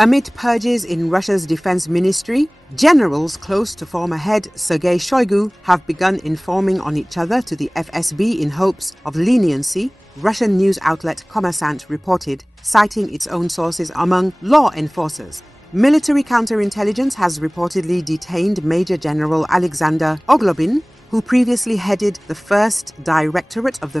Amid purges in Russia's defense ministry, generals close to former head Sergei Shoigu have begun informing on each other to the FSB in hopes of leniency, Russian news outlet Kommersant reported, citing its own sources among law enforcers. Military counterintelligence has reportedly detained Major General Alexander Ogloblin, who previously headed the first directorate of the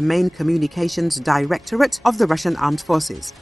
main communications directorate of the Russian armed forces.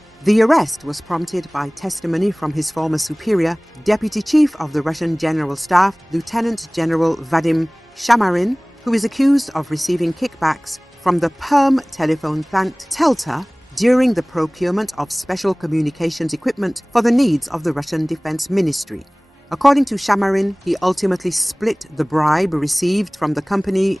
The arrest was prompted by testimony from his former superior, Deputy Chief of the Russian General Staff, Lieutenant General Vadim Shamarin, who is accused of receiving kickbacks from the Perm telephone plant Telta during the procurement of special communications equipment for the needs of the Russian Defense Ministry. According to Shamarin, he ultimately split the bribe received from the company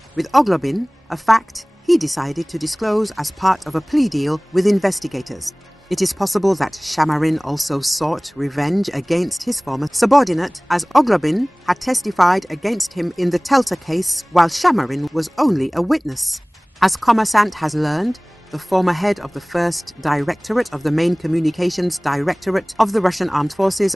with Ogloblin, a fact he decided to disclose as part of a plea deal with investigators. It is possible that Shamarin also sought revenge against his former subordinate, as Ogloblin had testified against him in the Telta case while Shamarin was only a witness. As Kommersant has learned, the former head of the first directorate of the main communications directorate of the Russian armed forces,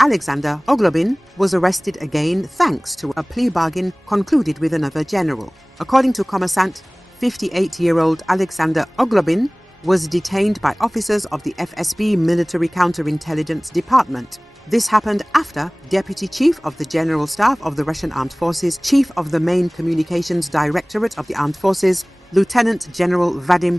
Alexander Ogloblin, was arrested again thanks to a plea bargain concluded with another general. According to Kommersant, 58 year old Alexander Ogloblin was detained by officers of the FSB Military Counterintelligence Department. This happened after Deputy Chief of the General Staff of the Russian Armed Forces, Chief of the Main Communications Directorate of the Armed Forces, Lieutenant General Vadim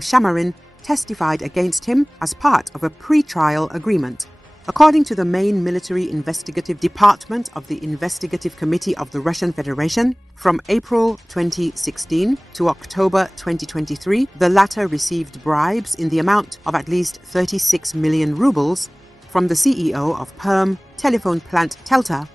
Shamarin testified against him as part of a pre-trial agreement. According to the main military investigative department of the Investigative Committee of the Russian Federation, from April 2016 to October 2023, the latter received bribes in the amount of at least 36 million rubles from the CEO of Perm telephone plant Telta,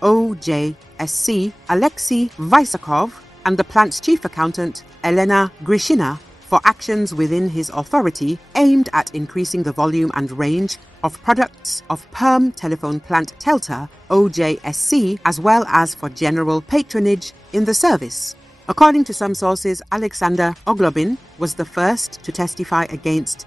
OJSC, Alexei Vysakov, and the plant's chief accountant, Elena Grishina, for actions within his authority aimed at increasing the volume and range of products of Perm telephone plant Telta, OJSC, as well as for general patronage in the service. According to some sources, Alexander Ogloblin was the first to testify against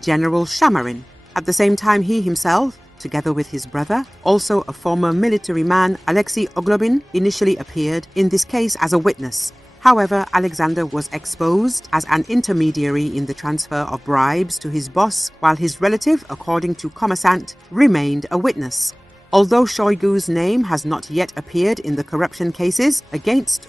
General Shamarin. At the same time, he himself, together with his brother, also a former military man, Alexei Ogloblin, initially appeared in this case as a witness. However, Alexander was exposed as an intermediary in the transfer of bribes to his boss, while his relative, according to Kommersant, remained a witness. Although Shoigu's name has not yet appeared in the corruption cases against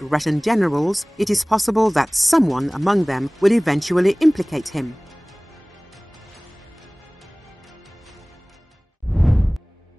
Russian generals, it is possible that someone among them will eventually implicate him.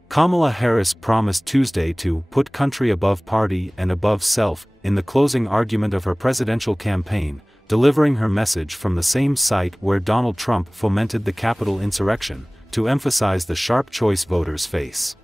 Kamala Harris promised Tuesday to put country above party and above self in the closing argument of her presidential campaign, delivering her message from the same site where Donald Trump fomented the Capitol insurrection, to emphasize the sharp choice voters face.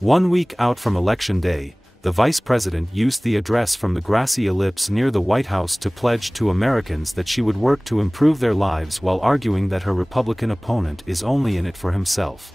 One week out from Election Day, the vice president used the address from the grassy ellipse near the White House to pledge to Americans that she would work to improve their lives while arguing that her Republican opponent is only in it for himself.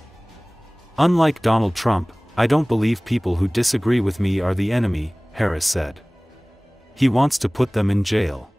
Unlike Donald Trump, I don't believe people who disagree with me are the enemy, Harris said. He wants to put them in jail.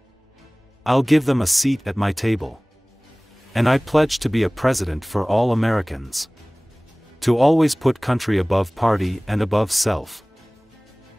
I'll give them a seat at my table. And I pledge to be a president for all Americans. To always put country above party and above self.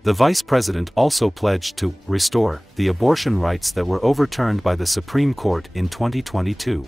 The vice president also pledged to restore the abortion rights that were overturned by the Supreme Court in 2022.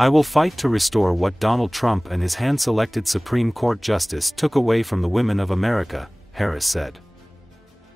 I will fight to restore what Donald Trump and his hand-selected Supreme Court justice took away from the women of America, Harris said.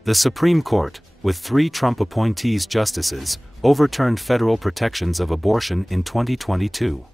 The Supreme Court, with three Trump appointees justices, overturned federal protections of abortion in 2022.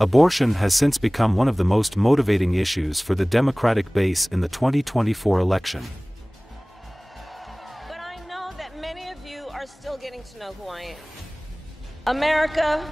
Abortion has since become one of the most motivating issues for the Democratic base in the 2024 election. But I know that many of you are still getting to know who I am. America,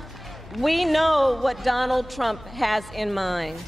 we know what Donald Trump has in mind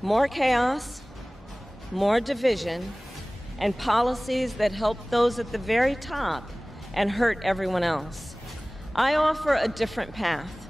more chaos, more division, and policies that help those at the very top and hurt everyone else. I offer a different path,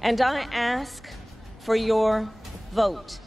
and I ask for your vote.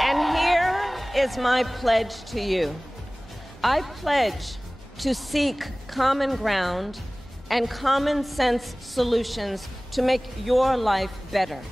And here is my pledge to you. I pledge to seek common ground and common sense solutions to make your life better.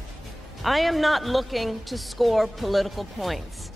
I am not looking to score political points.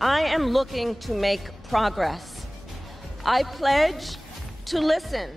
I am looking to make progress. I pledge to listen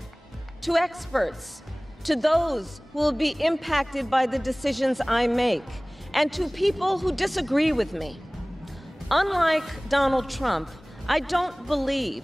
to experts, to those who will be impacted by the decisions I make, and to people who disagree with me. Unlike Donald Trump, I don't believe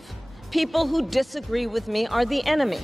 people who disagree with me are the enemy.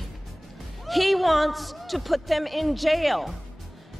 He wants to put them in jail.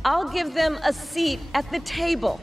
I'll give them a seat at the table.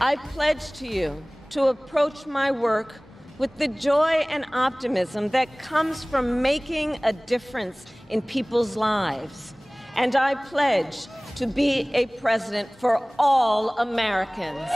I pledge to you to approach my work with the joy and optimism that comes from making a difference in people's lives. And I pledge to be a president for all Americans.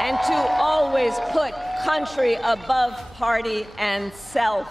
And to always put country above party and self.